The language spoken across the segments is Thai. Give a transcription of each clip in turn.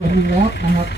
เป็นหนึ่งแล้วนะครับ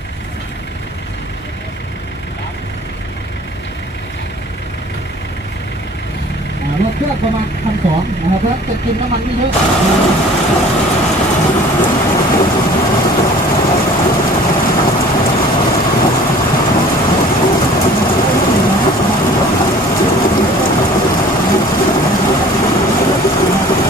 รถเครื่องประมาณพันสองนะครับแล้วจะกินน้ำมันไม่เยอะ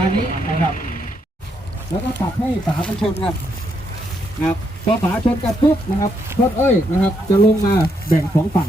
มาณนี้นะครับ แล้วก็ตัดให้ฝามันชนกันนะครับพอฝาชนกันปุ๊บนะครับรถเอ้ยนะครับ จะลงมาแบ่งสองฝั่ง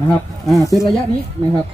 นะครับอ่าเป็นระยะนี้นะครับ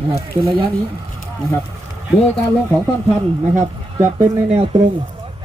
นะครับเป็นระยะนี้นะครับ โดยการลงของท่อนพันนะครับ จะเป็นในแนวตรง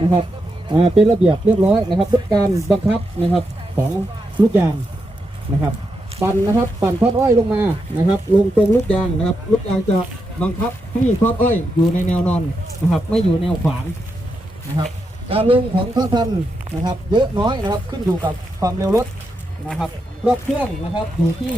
นะครับอ่าเป็นระเบียบเรียบร้อยนะครับด้วยการบังคับนะครับของลูกยางนะครับ ปั่นนะครับ ปั่นทอดอ้อยลงมานะครับ ลงตรงลูกยางนะครับ ลูกยางจะ บังคับให้ทอดอ้อยอยู่ในแนวนอนนะครับ ไม่อยู่แนวขวางนะครับ การลงของท่อนพันนะครับ เยอะน้อยนะครับขึ้นอยู่กับความเร็วรถนะครับรอบเครื่องนะครับอยู่ที่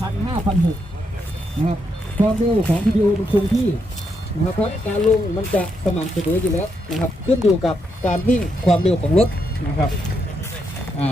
พันห้าพันหกนะครับความเร็วของพีดีโอมันคงที่นะครับเพราะการลงมันจะสม่ำเสมออยู่แล้วนะครับ ขึ้นอยู่กับการวิ่งความเร็วของรถนะครับอ่า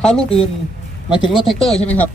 ถ้ารุ่นอื่นหมายถึงรถแท็กเตอร์ใช่ไหมครับ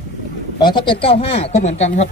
ถ้าเป็น 95 ก็เหมือนกันครับ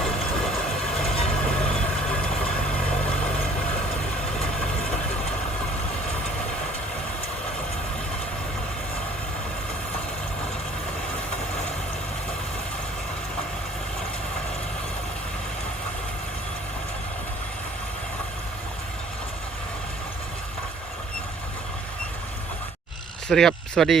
วัสดีครับ สวัสดี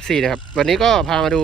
FC นะครับ วันนี้ก็พามาดู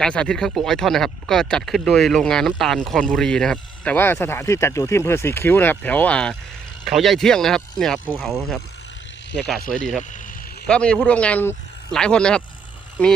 การสาธิตเครื่องปลูกไอทอนนะครับ ก็จัดขึ้นโดยโรงงานน้ำตาลคอนบุรีนะครับ แต่ว่าสถานที่จัดอยู่ที่อำเภอสีคิ้วนะครับ แถวอ่าเขาใหญ่เที่ยงนะครับ เนี่ยครับภูเขาครับบรรยากาศสวยดีครับ ก็มีผู้ร่วมงานหลายคนนะครับ มี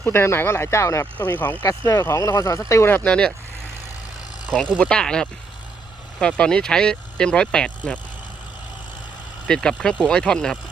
ผู้แทนจำหน่ายก็หลายเจ้านะครับ ก็มีของกัสเซอร์ของนครสวรรค์สติลนะครับแนวเนี้ยของคูโบต้านะครับ ก็ตอนนี้ใช้ M108 นะครับ ติดกับเครื่องปลูกไอทอนนะครับ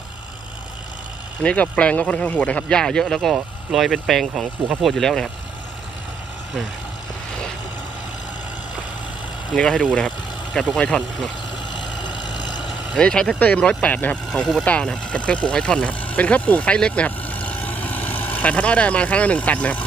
อันนี้ก็แปลงก็ค่อนข้างโหดนะครับ หญ้าเยอะแล้วก็ลอยเป็นแปลงของปลูกข้าวโพดอยู่แล้วนะครับอันนี้ก็ให้ดูนะครับ การปลูกไอทอนนะอันนี้ใช้แท็กเตอร์ M108 นะครับของคูบต้านะครับกับเครื่องปลูกไอทอนนะครับ เป็นเครื่องปลูกไซส์เล็กนะครับใส่พันอ้อยได้มาครั้งละหนึ่งตันนะครับ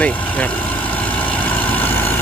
นี่นะครับ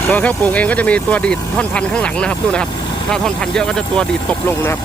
ตัวเครื่องปลูกเองก็จะมีตัวดีดท่อนพันข้างหลังนะครับนู่นนะครับ ถ้าท่อนพันเยอะก็จะตัวดีดตบลงนะครับ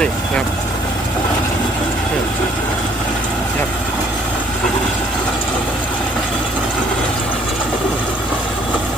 นี่นะครับ ครับ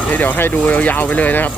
นี่เดี๋ยวให้ดูยาวๆไปเลยนะครับ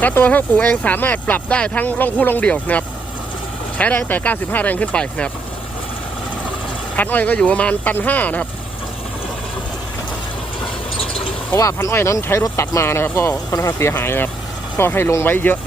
ก็ตัวเครื่องปูเองสามารถปรับได้ทั้งร่องคู่ร่องเดี่ยวนะครับ ใช้ได้ตั้งแต่ 95 แรงขึ้นไปนะครับพันอ้อยก็อยู่ประมาณตันห้านะครับ เพราะว่าพันอ้อยนั้นใช้รถตัดมานะครับ ก็ค่อนข้างเสียหายนะครับ ก็ให้ลงไว้เยอะ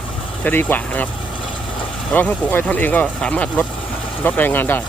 จะดีกว่านะครับแต่ว่าเครื่องปลูกอ้อยท่านเองก็สามารถลด ลดแรงงานได้